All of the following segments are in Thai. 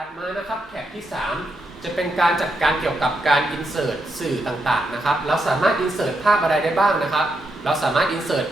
ถัดมานะครับแท็บที่ 3 จะเป็นการจัดการเกี่ยวกับการ insert สื่อต่างๆนะครับเราสามารถ insert ภาพอะไรได้บ้างนะครับ เราสามารถ insert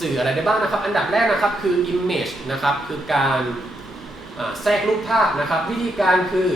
สื่ออะไรได้บ้างนะครับ อันดับแรกนะครับคือ image นะครับคือการแทรกรูปภาพนะครับ วิธีการคือ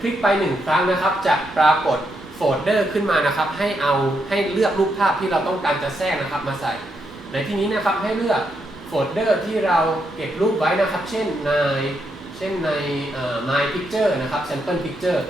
คลิกไปหนึ่งครั้งนะครับจะปรากฏโฟลเดอร์ขึ้นมานะครับให้เอาให้เลือกรูปภาพที่เราต้องการจะแทรกนะครับมาใส่ ในที่นี้นะครับให้เลือกโฟลเดอร์ที่เราเก็บรูปไว้นะครับ เช่นใน เช่นใน my picture นะครับ sample picture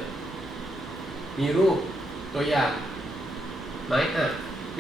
มีรูปตัวอย่างไหมอะ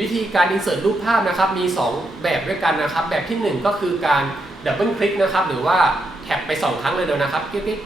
วิธีการ insert รูปภาพนะครับ มี 2 แบบด้วยกันนะครับ แบบที่ 1 ก็คือการดับเบิลคลิกนะครับ หรือว่าแท็บไป 2 ครั้งเลยเดียวนะครับคลิก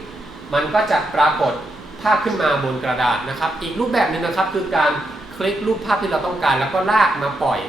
มันก็จะปรากฏภาพขึ้นมาบนกระดาษนะครับ อีกรูปแบบหนึงนะครับ คือการคลิกรูปภาพที่เราต้องการ แล้วก็ลากมาปล่อย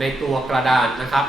ในตัวกระดานนะครับ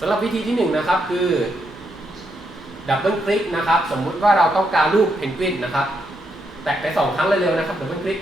สำหรับวิธีที่1นะครับคือ ดับเบิลคลิกนะครับ สมมุติว่าเราต้องการรูปเพนกวินนะครับ แตะไป2ครั้งเร็วๆนะครับดับเบิลคลิก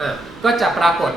อะก็จะปรากฏ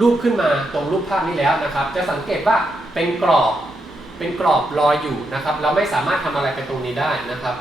รูปขึ้นมาตรงรูปภาพนี้แล้วนะครับ จะสังเกตว่าเป็นกรอบเป็นกรอบลอยอยู่นะครับ เราไม่สามารถทำอะไรไปตรงนี้ได้นะครับ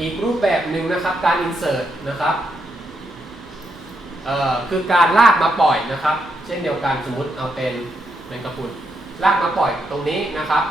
อีกรูปแบบหนึ่งนะครับการ insert นะครับ คือการลากมาปล่อยนะครับ เช่นเดียวกันสมมติเอาเป็นแมงกะพรุนลากมาปล่อยตรงนี้นะครับ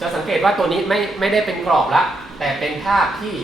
จะสังเกตว่าตัวนี้ไม่ไม่ได้เป็นกรอบละแต่เป็นภาพที่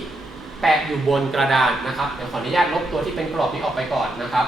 แปะอยู่บนกระดานนะครับเดี๋ยวขออนุญาตลบตัวที่เป็นกรอบนี้ออกไปก่อนนะครับ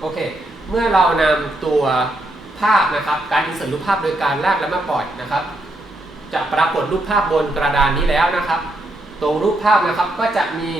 โอเค เมื่อเรานำตัวภาพนะครับ การอินเสิร์ตรูปภาพโดยการลากและมาปล่อยนะครับ จะปรากฏรูปภาพบนกระดานนี้แล้วนะครับ ตรงรูปภาพนะครับก็จะมี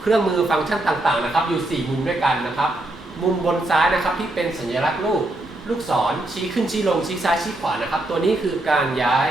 เครื่องมือฟังก์ชันต่างๆนะครับ อยู่ 4 มุมด้วยกันนะครับ มุมบนซ้ายนะครับที่เป็นสัญลักษณ์รูปลูกศรชี้ขึ้นชี้ลงชี้ซ้ายชี้ขวานะครับ ตัวนี้คือการย้าย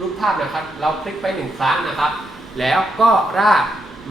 รูปภาพนะครับ เราคลิกไปหนึ่งครั้งนะครับ แล้วก็ราก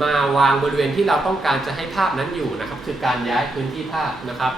มาวางบริเวณที่เราต้องการจะให้ภาพนั้นอยู่นะครับ คือการย้ายพื้นที่ภาพนะครับ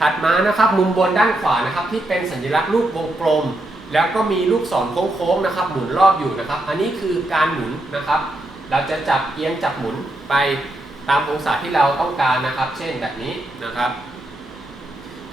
ถัดมานะครับมุมบนด้านขวานะครับ ที่เป็นสัญลักษณ์รูปวงกลม แล้วก็มีลูกศรโค้งๆนะครับ หมุนรอบอยู่นะครับ อันนี้คือการหมุนนะครับ เราจะจับเอียงจับหมุนไปตามองศาที่เราต้องการนะครับ เช่นแบบนี้นะครับ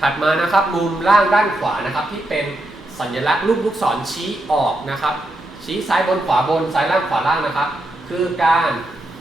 ถัดมานะครับมุมล่างด้านขวานะครับที่เป็นสัญลักษณ์รูปลูกศรชี้ออกนะครับ ชี้ซ้ายบนขวาบนซ้ายล่างขวาล่างนะครับ คือการ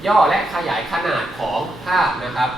ย่อและขยายขนาดของภาพนะครับ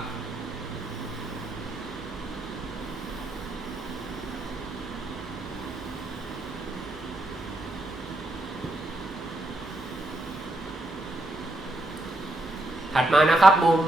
ถัดมานะครับมุม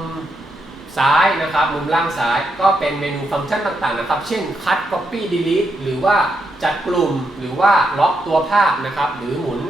ซ้ายนะครับมุมล่างซ้ายก็เป็นเมนูฟังก์ชันต่างๆนะครับ เช่น cut copy delete หรือว่าจัดกลุ่มหรือว่าล็อกตัวภาพนะครับ หรือหมุน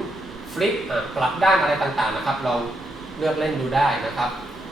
ฟลิปกลับด้านอะไรต่างๆนะครับ ลองเลือกเล่นดูได้นะครับ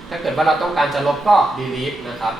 ถ้าเกิดว่าเราต้องการจะลบก็ delete นะครับ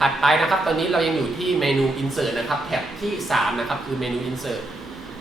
ถัดไปนะครับ ตอนนี้เรายังอยู่ที่เมนู insert นะครับแท็บที่ 3 นะครับ คือเมนู insert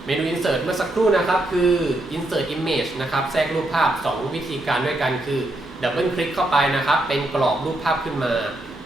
เมนู insert เมื่อสักครู่นะครับคือ insert image นะครับแทรกรูปภาพ 2 วิธีการด้วยกันคือดับเบิลคลิกเข้าไปนะครับ เป็นกรอบรูปภาพขึ้นมา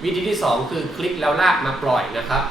วิธีที่ 2 คือคลิกแล้วลากมาปล่อยนะครับ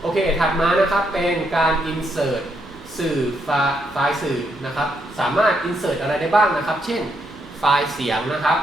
โอเคถัดมานะครับเป็นการ insert สื่อไฟล์สื่อนะครับ สามารถ insert อะไรได้บ้างนะครับ เช่น ไฟล์เสียงนะครับ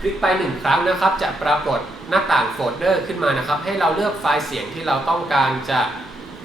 คลิกไปหนึ่งครั้งนะครับ จะปรากฏหน้าต่างโฟลเดอร์ขึ้นมานะครับ ให้เราเลือกไฟล์เสียงที่เราต้องการจะ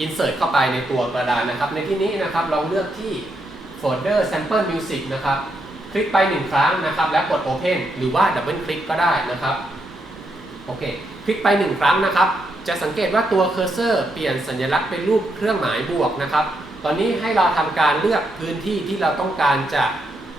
insert เข้าไปในตัวกระดานนะครับ ในที่นี้นะครับลองเลือกที่โฟลเดอร์ sample music นะครับ คลิกไปหนึ่งครั้งนะครับ แล้วกด open หรือว่า double คลิกก็ได้นะครับ โอเค คลิกไปหนึ่งครั้งนะครับ จะสังเกตว่าตัวเคอร์เซอร์เปลี่ยนสัญลักษณ์เป็นรูปเครื่องหมายบวกนะครับ ตอนนี้ให้เราทำการเลือกพื้นที่ที่เราต้องการจะ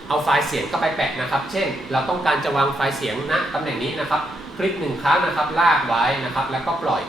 เอาไฟล์เสียงเข้าไปแปะนะครับ เช่น เราต้องการจะวางไฟล์เสียงณตำแหน่งนี้นะครับ คลิกหนึ่งครั้งนะครับ ลากไว้นะครับ แล้วก็ปล่อย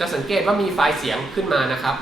จะสังเกตว่ามีไฟล์เสียงขึ้นมานะครับ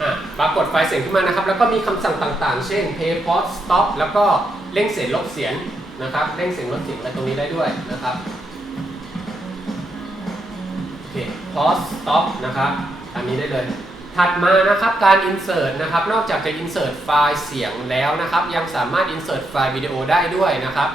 อะปรากฏไฟล์เสียงขึ้นมานะครับ แล้วก็มีคำสั่งต่างๆ เช่น play pause stop แล้วก็เร่งเสียงลบเสียง นะครับเร่งเสียงลดเสียงอะไรตรงนี้ได้ด้วยนะครับโอเค pause stop นะครับอันนี้ได้เลย ถัดมานะครับการ insert นะครับ นอกจากจะ insert ไฟล์เสียงแล้วนะครับ ยังสามารถ insert ไฟล์วิดีโอได้ด้วยนะครับ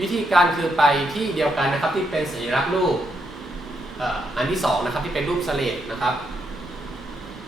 วิธีการคือไปที่เดียวกันนะครับที่เป็นสัญลักษณ์รูปอันที่สองนะครับที่เป็นรูปสเลดนะครับ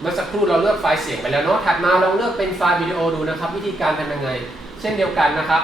เมื่อสักครู่เราเลือกไฟล์เสียงไปแล้วเนาะถัดมาลองเลือกเป็นไฟล์วิดีโอดูนะครับ วิธีการทำยังไง เช่นเดียวกันนะครับ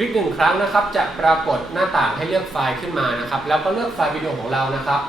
ลิกหนึ่งครั้งนะครับ จะปรากฏหน้าต่างให้เลือกไฟล์ขึ้นมานะครับ แล้วก็เลือกไฟล์วิดีโอของเรานะครับ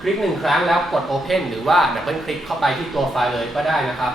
คลิกหนึ่งครั้งแล้วกด Open หรือว่าดับเบิลคลิกเข้าไปที่ตัวไฟล์เลยก็ได้นะครับ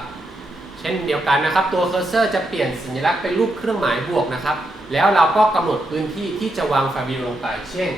เช่นเดียวกันนะครับ ตัวเคอร์เซอร์จะเปลี่ยนสัญลักษณ์เป็นรูปเครื่องหมายบวกนะครับ แล้วเราก็กำหนดพื้นที่ที่จะวางไฟล์วิดีโอลงไป เช่น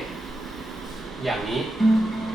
อย่างนี้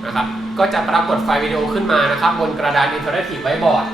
นะครับ ก็จะปรากฏไฟล์วิดีโอขึ้นมานะครับ บนกระดาน Interactive Whiteboard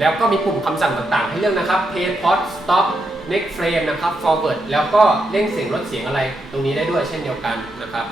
แล้วก็มีปุ่มคำสั่งต่างๆ ให้เลือกนะครับ Play Pause Stop Next Frame นะครับ Forward แล้วก็เร่งเสียงลดเสียงอะไร ตรงนี้ได้ด้วยเช่นเดียวกันนะครับ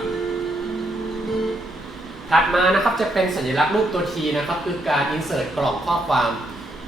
ถัดมานะครับจะเป็นสัญลักษณ์รูปตัว T นะครับ คือการ insert กล่องข้อความ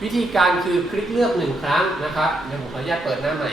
วิธีการคือคลิกเลือกหนึ่งครั้งนะครับเดี๋ยวผมขออนุญาตเปิดหน้าใหม่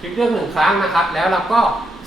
คลิกเลือกหนึ่งครั้งนะครับ แล้วเราก็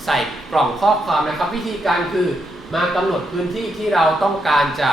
ใส่กล่องข้อความนะครับ วิธีการคือมากำหนดพื้นที่ที่เราต้องการจะ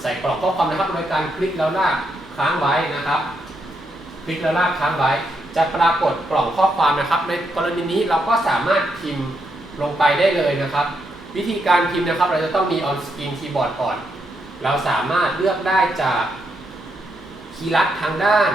ใส่กล่องข้อความนะครับ โดยการคลิกแล้วลากค้างไว้นะครับ คลิกแล้วลากค้างไว้ จะปรากฏกล่องข้อความนะครับ ในกรณีนี้เราก็สามารถพิมพ์ลงไปได้เลยนะครับ วิธีการพิมพ์นะครับ เราจะต้องมี on screen keyboard ก่อน เราสามารถเลือกได้จากคีย์ลัดทางด้าน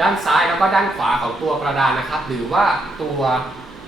ด้านซ้ายแล้วก็ด้านขวาของตัวกระดานนะครับ หรือว่าตัว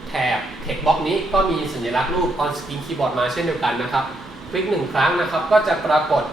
แถบ text box นี้ก็มีสัญลักษณ์รูป on screen keyboard มาเช่นเดียวกันนะครับ คลิกหนึ่งครั้งนะครับ ก็จะปรากฏ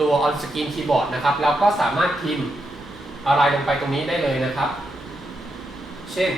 ตัว on screen keyboard นะครับ เราก็สามารถพิมพ์ อะไรลงไปตรงนี้ได้เลยนะครับ เช่น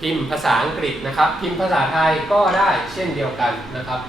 พิมพ์ภาษาอังกฤษนะครับ พิมพ์ภาษาไทยก็ได้เช่นเดียวกันนะครับ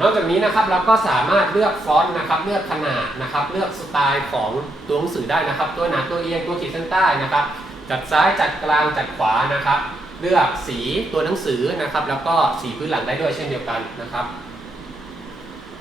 นอกจากนี้นะครับเราก็สามารถเลือกฟอนต์นะครับเลือกขนาดนะครับเลือกสไตล์ของตัวหนังสือได้นะครับ ตัวหนาตัวเอียงตัวขีดเส้นใต้นะครับ จัดซ้ายจัดกลางจัดขวานะครับ เลือกสีตัวหนังสือนะครับ แล้วก็สีพื้นหลังได้ด้วยเช่นเดียวกันนะครับ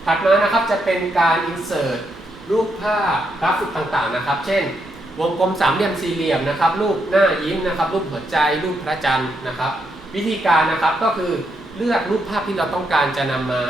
ถัดมานะครับจะเป็นการ insert รูปภาพกราฟิกต่างๆนะครับ เช่น วงกลมสามเหลี่ยมสี่เหลี่ยมนะครับรูปหน้ายิ้มนะครับรูปหัวใจรูปพระจันทร์นะครับ วิธีการนะครับก็คือ เลือกรูปภาพที่เราต้องการจะนำมา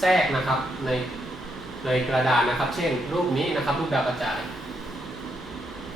แทรกนะครับในในกระดานนะครับ เช่น รูปนี้นะครับ รูปดาวกระจาย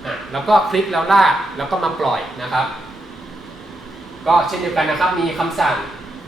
อะแล้วก็คลิกแล้วลากแล้วก็มาปล่อยนะครับ ก็เช่นเดียวกันนะครับ มีคำสั่ง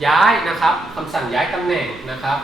ย้ายนะครับคำสั่งย้ายตำแหน่งนะครับ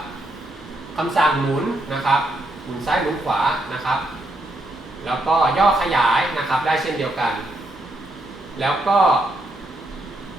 คำสั่งหมุนนะครับหมุนซ้ายหมุนขวานะครับ แล้วก็ย่อขยายนะครับ ได้เช่นเดียวกัน แล้วก็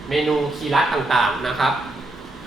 เมนูคีย์ลัดต่างๆนะครับ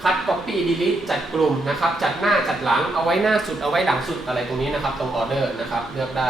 คัด copy delete จัดกลุ่มนะครับ จัดหน้าจัดหลังเอาไว้หน้าสุดเอาไว้หลังสุดอะไรตรงนี้นะครับ ตรงออเดอร์นะครับ เลือกได้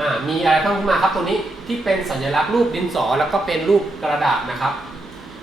อ่ามีอะไรเพิ่มขึ้นมาครับตรงนี้ที่เป็นสัญลักษณ์รูปดินสอ แล้วก็เป็นรูปกระดาษนะครับ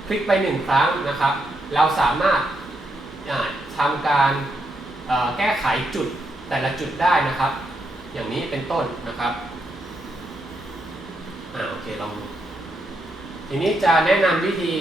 คลิกไปหนึ่งครั้งนะครับ เราสามารถอ่าทำการอ่อแก้ไขจุดแต่ละจุดได้นะครับ อย่างนี้เป็นต้นนะครับอ่าโอเคลองดูทีนี้จะแนะนำวิธี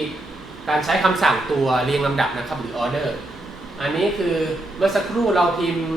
การใช้คำสั่งตัวเรียงลำดับนะครับหรือ order อันนี้คือเมื่อสักครู่เราพิมพ์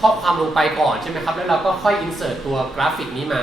ข้อความลงไปก่อนใช่ไหมครับ แล้วเราก็ค่อย insert ตัวกราฟิกนี้มา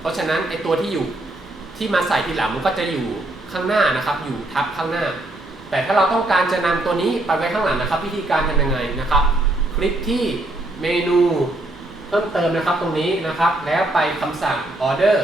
เพราะฉะนั้นไอตัวที่อยู่ที่มาใส่ทีหลังมันก็จะอยู่ข้างหน้านะครับ อยู่ทับข้างหน้า แต่ถ้าเราต้องการจะนำตัวนี้ไปไว้ข้างหลังนะครับ วิธีการทำยังไงนะครับ คลิกที่เมนูเพิ่มเติมนะครับตรงนี้นะครับ แล้วไปคำสั่ง order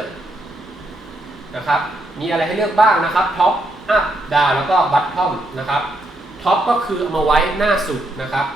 นะครับ มีอะไรให้เลือกบ้างนะครับ top up down แล้วก็ bottom นะครับ top ก็คือเอามาไว้หน้าสุดนะครับ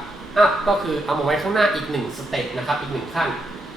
up ก็คือเอามาไว้ข้างหน้าอีกหนึ่งสเต็ปนะครับอีกหนึ่งขั้น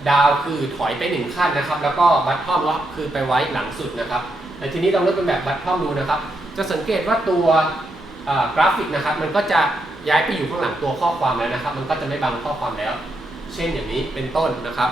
down คือถอยไปหนึ่งขั้นนะครับ แล้วก็ bottom ก็คือไปไว้หลังสุดนะครับแต่ทีนี้ลองเลือกเป็นแบบ bottom ดูนะครับ จะสังเกตว่าตัวกราฟิกนะครับ มันก็จะย้ายไปอยู่ข้างหลังตัวข้อความแล้วนะครับ มันก็จะไม่บังข้อความแล้ว เช่นอย่างนี้เป็นต้นนะครับ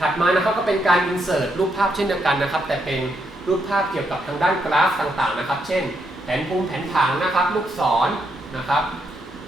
ถัดมานะครับก็เป็นการ insert รูปภาพเช่นเดียวกันนะครับ แต่เป็น รูปภาพเกี่ยวกับทางด้านกราฟต่างๆนะครับ เช่น แผนภูมิแผนผังนะครับ ลูกศรนะครับ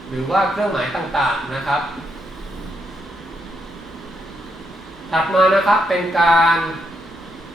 หรือว่าเครื่องหมายต่างๆนะครับ ถัดมานะครับเป็นการ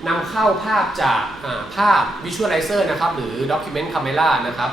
นำเข้าภาพจากาภาพ Visualizer นะครับ หรือ Document Camera นะครับ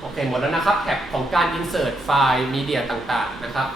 โอเคหมดแล้วนะครับแท็บของการ insert ไฟล์มีเดียต่างๆนะครับ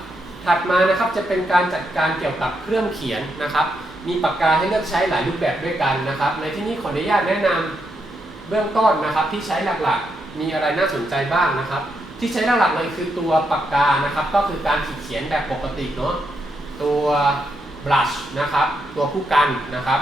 ถัดมานะครับจะเป็นการจัดการเกี่ยวกับเครื่องเขียนนะครับ มีปากกาให้เลือกใช้หลายรูปแบบด้วยกันนะครับ ในที่นี้ขออนุญาตแนะนำเบื้องต้นนะครับที่ใช้หลักๆ มีอะไรน่าสนใจบ้างนะครับ ที่ใช้หลักๆเลยคือตัวปากกานะครับ ก็คือการขีดเขียนแบบปกติเนาะตัว brush นะครับ ตัวผู้กันนะครับ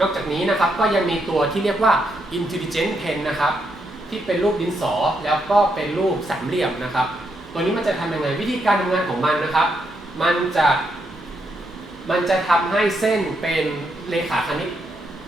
นอกจากนี้นะครับก็ยังมีตัวที่เรียกว่า intelligent pen นะครับ ที่เป็นรูปดินสอแล้วก็เป็นรูปสามเหลี่ยมนะครับ ตัวนี้มันจะทำยังไงวิธีการทำงานของมันนะครับ มันจะ มันจะทำให้เส้นเป็นเลขาคณิต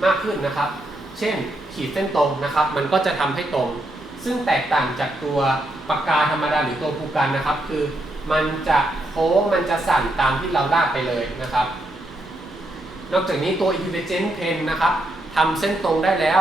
มากขึ้นนะครับ เช่นขีดเส้นตรงนะครับ มันก็จะทำให้ตรง ซึ่งแตกต่างจากตัวปากกาธรรมดาหรือตัวภูกันนะครับ คือมันจะโค้งมันจะสั่นตามที่เราลากไปเลยนะครับ นอกจากนี้ตัว Intelligent Pen นะครับทำเส้นตรงได้แล้ว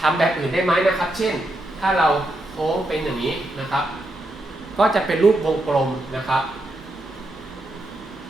ทำแบบอื่นได้ไหมนะครับ เช่น ถ้าเราโค้งเป็นอย่างนี้นะครับ ก็จะเป็นรูปวงกลมนะครับ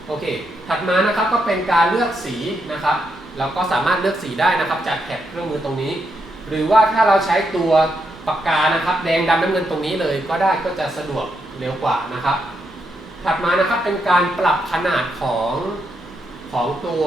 โอเค ถัดมานะครับก็เป็นการเลือกสีนะครับ เราก็สามารถเลือกสีได้นะครับ จากแถบเครื่องมือตรงนี้ หรือว่าถ้าเราใช้ตัวปากกานะครับแดงดำน้ำเงินตรงนี้เลย ก็ได้ก็จะสะดวกเร็วกว่านะครับ ถัดมานะครับเป็นการปรับขนาดของของตัว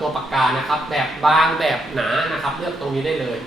ตัวปากกานะครับ แบบบางแบบหนานะครับ เลือกตรงนี้ได้เลย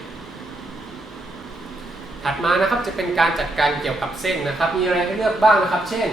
ถัดมานะครับจะเป็นการจัดการเกี่ยวกับเส้นนะครับ มีอะไรให้เลือกบ้างนะครับ เช่น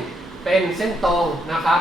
เป็นเส้นตรงนะครับ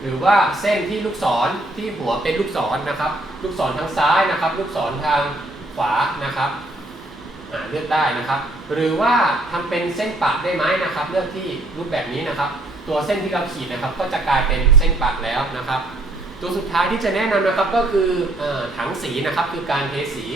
หรือว่าเส้นที่ลูกศรที่หัวเป็นลูกศรนะครับ ลูกศรทางซ้ายนะครับ ลูกศรทางขวานะครับเลือกได้นะครับ หรือว่าทำเป็นเส้นปะได้ไหมนะครับ เลือกที่รูปแบบนี้นะครับ ตัวเส้นที่เราขีดนะครับ ก็จะกลายเป็นเส้นปะแล้วนะครับ ตัวสุดท้ายที่จะแนะนำนะครับก็คืออถังสีนะครับ คือการเทสี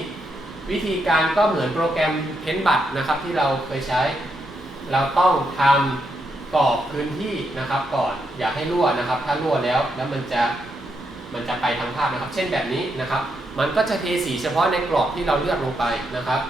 วิธีการก็เหมือนโปรแกรมเพ้นบัตนะครับที่เราเคยใช้ เราต้องทำ กรอบพื้นที่นะครับก่อน อย่าให้รั่วนะครับ ถ้ารั่วแล้วแล้วมันจะมันจะไปทางภาพนะครับ เช่นแบบนี้นะครับ มันก็จะเทสีเฉพาะในกรอบที่เราเลือกลงไปนะครับ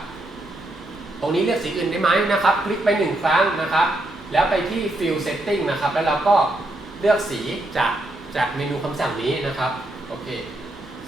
ตรงนี้เลือกสีอื่นได้ไหมนะครับ คลิกไปหนึ่งครั้งนะครับ แล้วไปที่ Fill Setting นะครับ แล้วเราก็เลือกสีจากจากเมนูคำสั่งนี้นะครับโอเค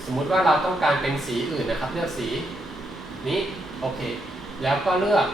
สมมุติว่าเราต้องการเป็นสีอื่นนะครับ เลือกสีนี้โอเค แล้วก็เลือก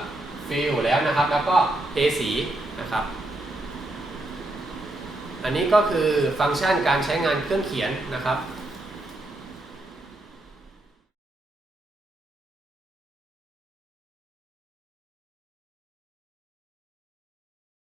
Fill แล้วนะครับ แล้วก็เทสีนะครับ อันนี้ก็คือฟังก์ชันการใช้งานเครื่องเขียนนะครับ